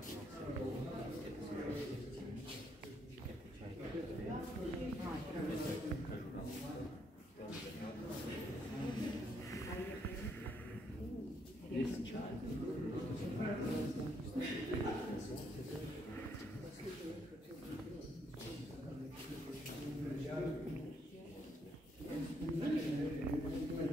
Thank you.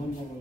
one more.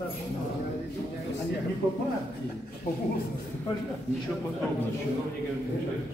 Они не по партии, а по возрасту. Понятно. Ничего подобного, чиновникам не.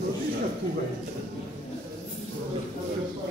Вот видишь, как пугает.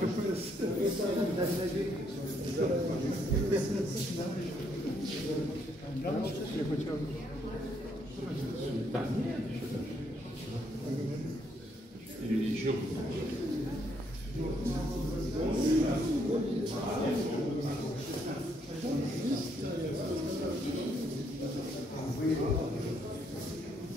КПСС. Да, я хотел. Да, нет, еще дальше.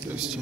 Здрасте.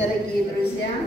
Дорогие друзья.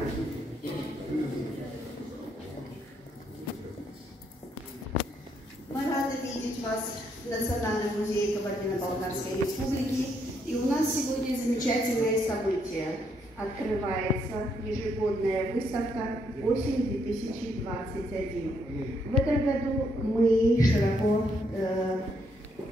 Мы рады видеть вас в Национальном музее Кабардино-Балкарской Республики. И у нас сегодня замечательное событие. Открывается ежегодная выставка «Осень 2021». В этом году мы широко э,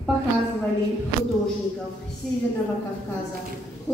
показывали художников Северного Кавказа,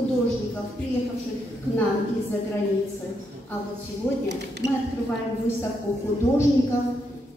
художников, приехавших к нам из-за границы. А вот сегодня мы открываем выставку художников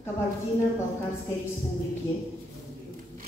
Кабардино-Балкарской республики.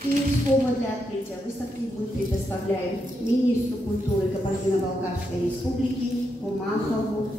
И повод для открытия выставки мы предоставляем министру культуры Кабардино-Балкарской республики Умахову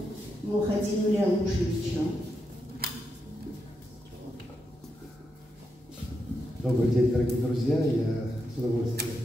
Мухадину Леонушевичу. Добрый день, дорогие друзья. Я с удовольствием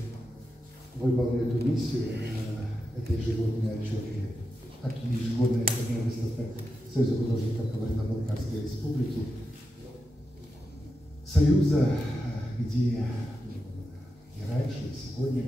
выполню эту миссию. Э, Это ежегодный отчет, как и ежегодная отчетная выставка Союза художников Кабардино-Балкарской республики. Союза, э, где и раньше, и сегодня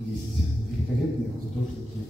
есть великолепные художники,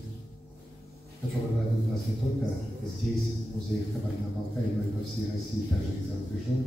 которые радуют нас не только здесь, в музее Кабардино-Балкарии, но и по всей России, также и за рубежом.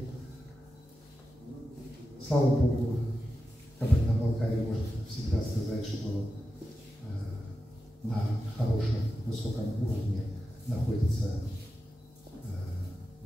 Слава Богу, Кабардино-Балкария может всегда сказать, что э, на хорошем, высоком уровне находится э,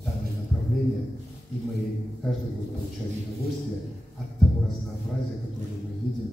данное направление, и мы каждый год получаем удовольствие от того разнообразия, которое мы видим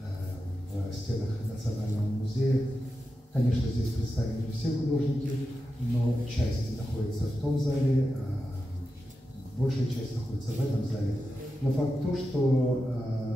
э, в стенах Национального музея. Конечно, здесь представлены все художники, но часть находится в том зале, а большая часть находится в этом зале. Но факт то, что э,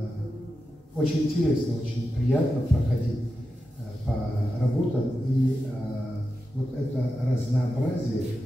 очень интересно, очень приятно проходить э, по работам и э, вот это разнообразие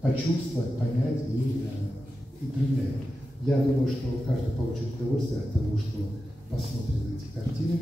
почувствовать, понять и, э, и принять. Я думаю, что каждый получит удовольствие от того, что посмотрит эти картины.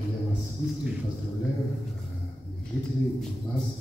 Я вас искренне поздравляю, жителей, и вас,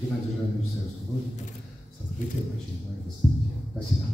Геннадий Жанович, художников, с открытием очередной выставки. Спасибо.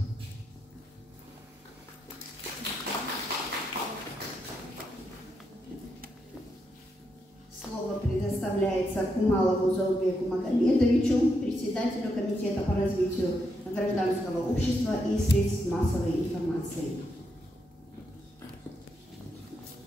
Слово предоставляется Кумалову Заурбеку Магомедовичу, председателю Комитета по развитию гражданского общества и средств массовой информации.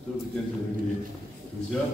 Добрый день, дорогие друзья.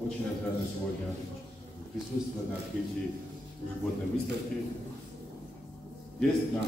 Очень рад сегодня присутствовать на открытии ежегодной выставки. Есть нам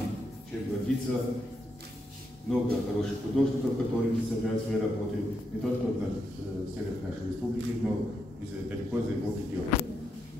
чем гордиться. Много хороших художников, которые представляют свои работы не только в э, целях нашей республики, но и далеко за его пределами.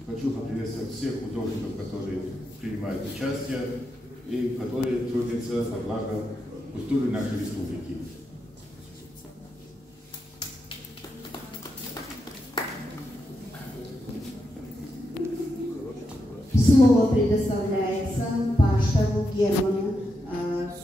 Хочу поприветствовать всех художников, которые принимают участие и которые трудятся во благо культуры нашей республики. Слово предоставляется Пашеву Герману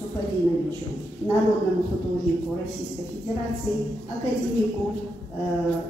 Суховиновичу, народному художнику Российской Федерации, академику э,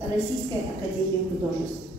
Российской Академии Художеств.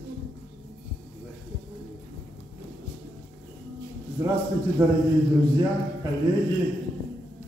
Здравствуйте, дорогие друзья, коллеги.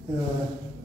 Э,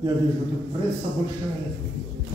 Я вижу, тут пресса большая.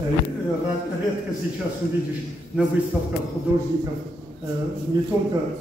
Э, Редко сейчас увидишь на выставках художников э, не только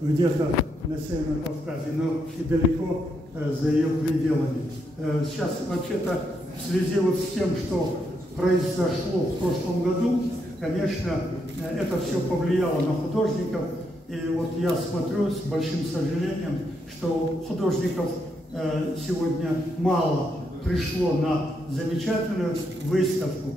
где-то на Северном Кавказе, но и далеко за ее пределами. Э, Сейчас вообще-то в связи вот с тем, что произошло в прошлом году, конечно, э, это все повлияло на художников, и вот я смотрю с большим сожалением, что художников э, сегодня мало пришло на замечательную выставку.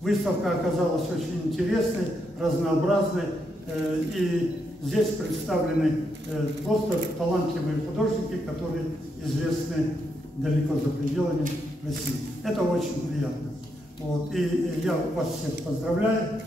Выставка оказалась очень интересной, разнообразной, э, и здесь представлены э, просто талантливые художники, которые известны далеко за пределами России. Это очень приятно. Вот. И я вас всех поздравляю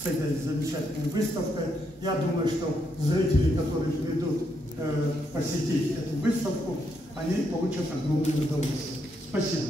с этой замечательной выставкой. Я думаю, что зрители, которые придут э, посетить эту выставку, они получат огромное удовольствие. Спасибо.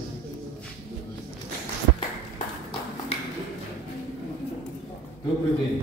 Добрый день.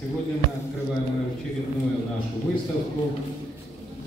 Сегодня мы открываем очередную нашу выставку.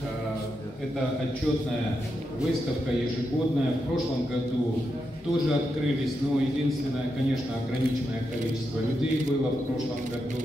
Э, Это отчетная выставка ежегодная. В прошлом году тоже открылись, но единственное, конечно, ограниченное количество людей было в прошлом году.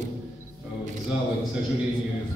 Э, В залы, к сожалению,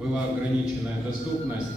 была ограниченная доступность.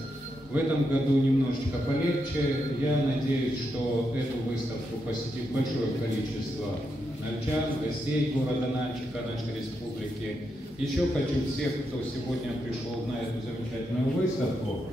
В этом году немножечко полегче. Я надеюсь, что эту выставку посетит большое количество нальчан, гостей города Нальчика, нашей республики. Еще хочу всех, кто сегодня пришел на эту замечательную выставку.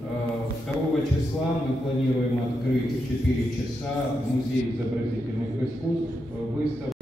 Э, 2 числа мы планируем открыть в 4 часа музей изобразительных искусств, э, выставку